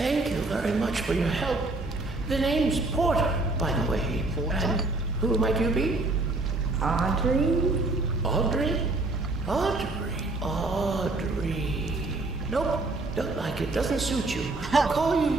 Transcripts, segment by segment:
Thank you very much for your help. The name's Porter, by the way. Porter? And who might you be? Audrey? Audrey? Audrey. Audrey. Nope, don't like it. Doesn't suit you. I'll call you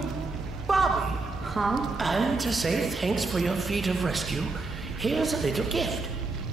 Bobby. Huh? And to say thanks for your feat of rescue, here's a little gift.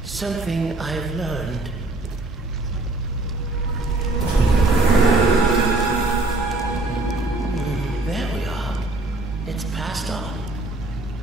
Something I've learned.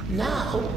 Now,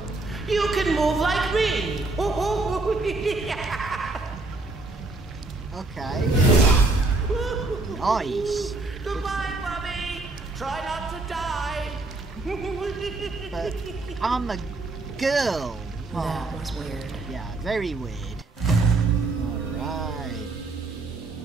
you can move like me. Okay. Nice. Goodbye, Bobby. Try not to die. But I'm a girl. That was weird. Yeah, very weird. Alright.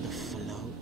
The flow.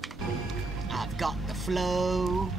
I've got the flow.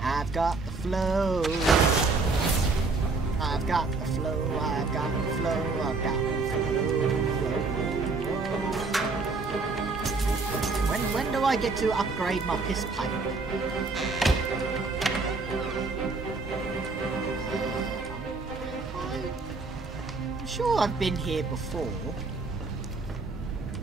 I've got the flow. I've got the flow. I've got the flow. I've got the flow. When when do I get to upgrade my piss pipe? I'm sure I've been here before.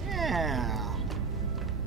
Yeah.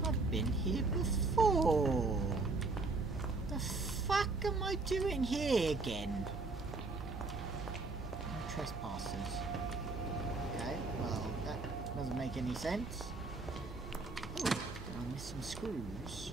I've been here before. The fuck am I doing here again? Trespassers. Okay, well, that doesn't make any sense. Oh, did I miss some screws?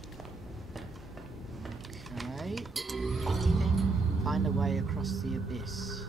Okay. Anything? Find a way across the abyss.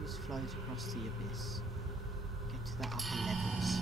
Use flows across the abyss. Get to the upper levels.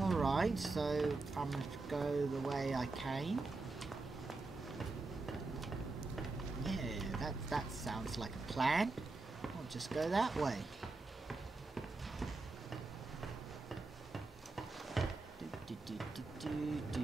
Alright, so I'm going to go the way I came. Yeah, that, that sounds like a plan. Just go that way. Do, do, do.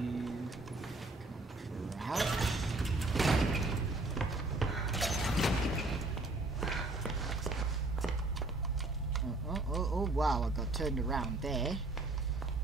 Oh, oh, oh, oh, wow, I got turned around there.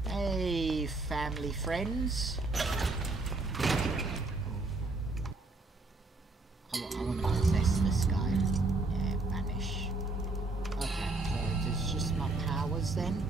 Hey, family friends. Then?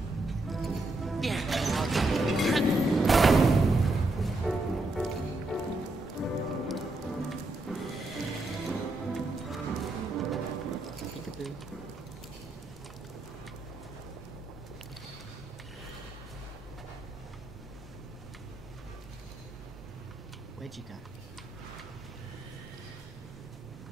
Where'd you go?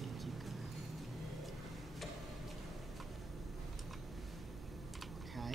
Where'd you go? Okay.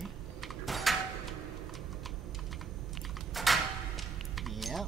Yep.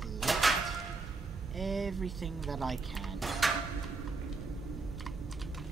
Collect everything that I can.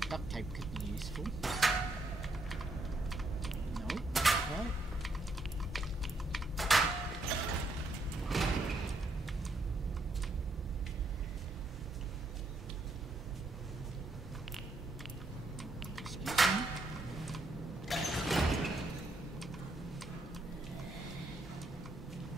Duct tape could be useful. No. No. Excuse me. Okay.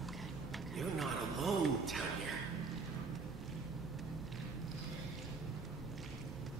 okay. You're not alone, Tanya.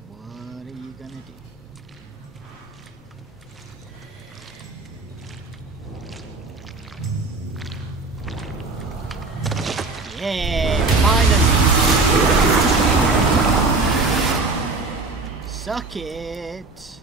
What are you gonna do? Yeah, finally! Suck it!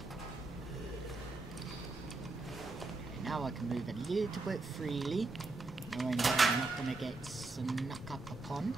Now I can move a little bit freely, knowing that I'm not gonna get snuck up upon.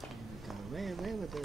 There we go. Where, where were the...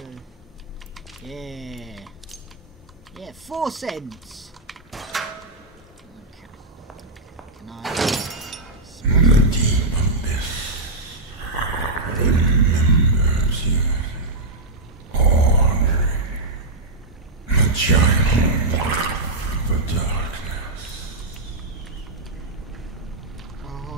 Yeah. Yeah, four cents.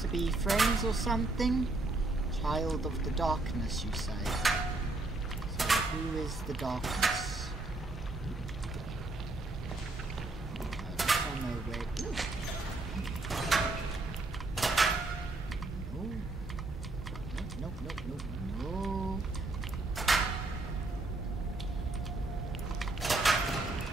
to be friends or something? Child of the darkness, you say. So who is the darkness?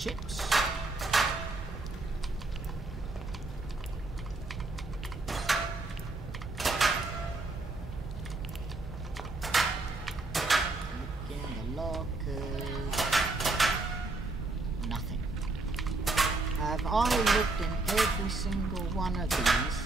chips. Every single one of these?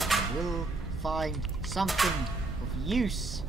I will find something of use.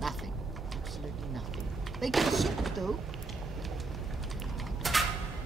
Nothing. Absolutely nothing. They can soup though.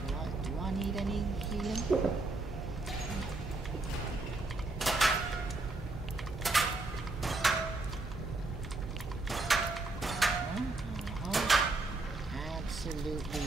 Do I, do I need any healing? Absolutely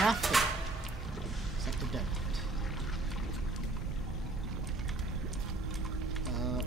nothing. Except a donut. Uh,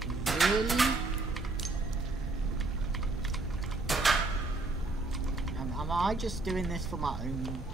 really? Am, am I just doing this for my own...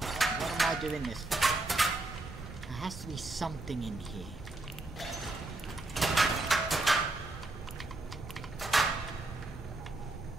What am I doing this for? There has to be something in here.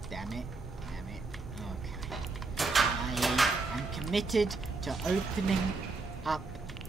Damn it. Damn it. Okay. I am committed to opening up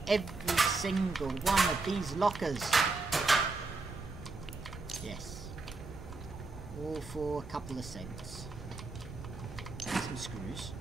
every single one of these lockers. Yes. All for a couple of cents. Some screws.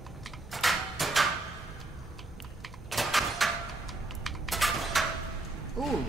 Ooh.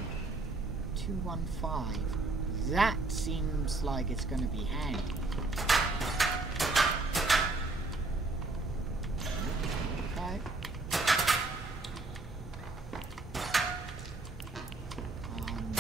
215. That seems like it's going to be handy. Okay. I'm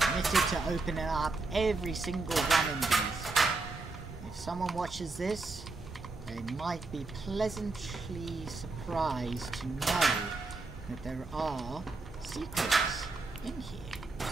committed to opening up every single one of these. If someone watches this, they might be pleasantly surprised to know that there are secrets in here.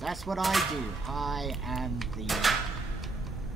that's what I do. I am the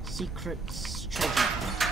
secrets treasure hunter.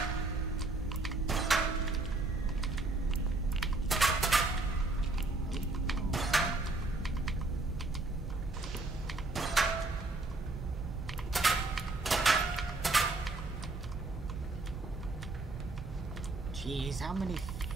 Jeez, how many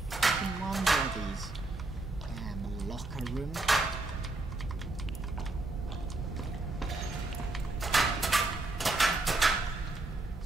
fucking ones are these? Damn, locker room.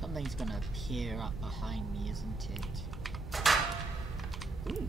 Something's gonna appear up behind me, isn't it? Ooh,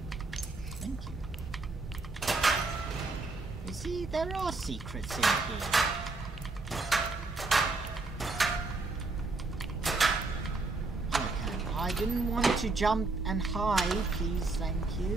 thank you. You see, there are secrets in here. Okay, I didn't want to jump and hide, please, thank you.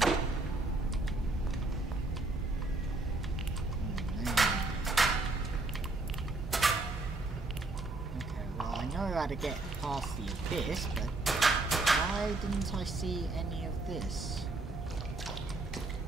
Okay, well, I know how to get past the abyss, but why didn't I see any of this?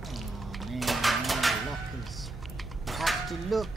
Oh, man, no lockers. Have to look.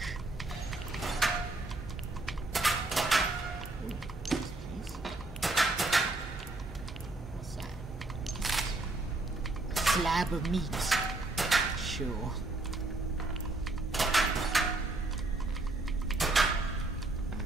Ooh, please, please. What's that? A slab of meat. Sure.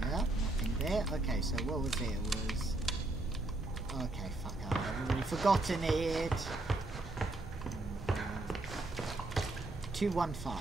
Yep, nothing there. Okay, so what was it? It was... Okay, fuck, I've already forgotten it. 215.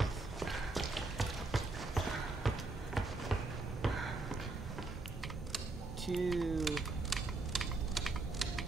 Two...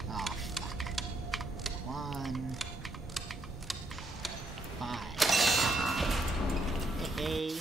Oh, fuck. One... Five. Hey.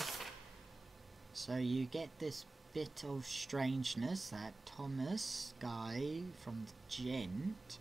So you get this bit of strangeness that Thomas guy from the Gent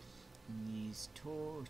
he's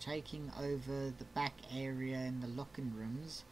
taking over the back area in the locking rooms.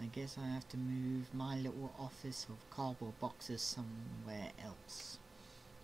I guess I have to move my little office of cardboard boxes somewhere else.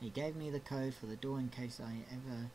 He gave me the code for the door in case I ever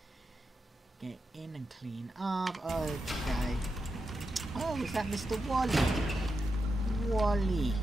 get in and clean up. Okay. Oh, is that Mr. Wally? Wally.